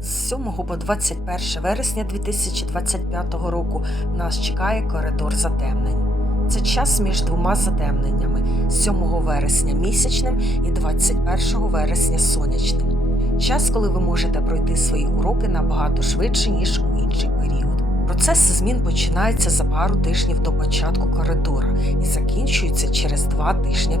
З 7 по 21 вересня 2025 року нас чекає коридор затемнень. Це час між двома затемненнями 7 вересня місячним і 21 вересня сонячним. Час, коли ви можете пройти свої уроки набагато швидше, ніж у інший період. Процес змін починається за пару тижнів до початку коридора і закінчується через два тижні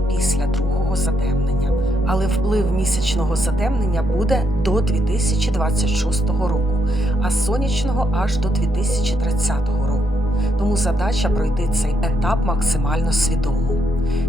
після другого затемнення. Але вплив місячного затемнення буде до 2026 року, а сонячного аж до 2030 року. Тому задача пройти цей етап максимально свідомо.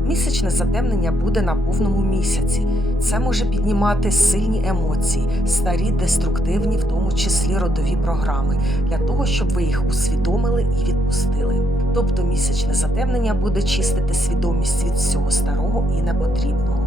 Місячне затемнення буде на повному місяці. Це може піднімати сильні емоції, старі деструктивні, в тому числі родові програми, для того, щоб ви їх усвідомили і відпустили. Тобто місячне затемнення буде чистити свідомість від всього старого і непотрібного.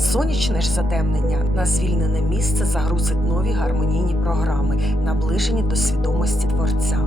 Сонячне ж затемнення на звільнене місце загрузить нові гармонійні програми, наближені до свідомості творця.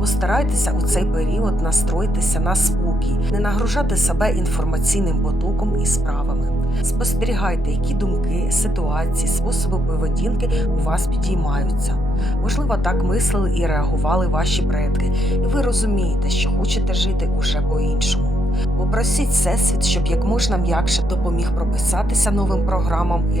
Постарайтеся у цей період настроїтися на спокій, не нагружати себе інформаційним потоком і справами. Спостерігайте, які думки, ситуації, способи поведінки у вас підіймаються. Можливо, так мислили і реагували ваші предки, і ви розумієте, що хочете жити уже по-іншому. Попросіть Всесвіт, щоб як можна м'якше допоміг прописатися новим програмам і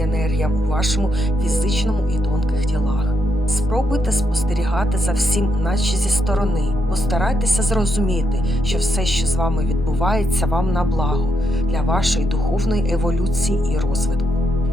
енергіям у вашому фізичному і тонких тілах. Спробуйте спостерігати за всім, наче зі сторони. Постарайтеся зрозуміти, що все, що з вами відбувається, вам на благо для вашої духовної еволюції і розвитку.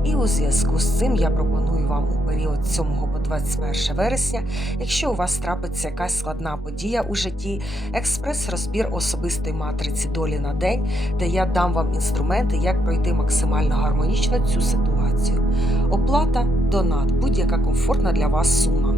І у зв'язку з цим я пропоную вам у період 7 по 21 вересня, якщо у вас трапиться якась складна подія у житті, експрес-розбір особистої матриці долі на день, де я дам вам інструменти, як пройти максимально гармонічно цю ситуацію. Оплата донат, будь-яка комфортна для вас сума.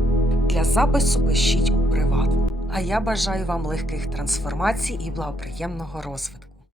Для запису пишіть у приват. А я бажаю вам легких трансформацій і благоприємного розвитку.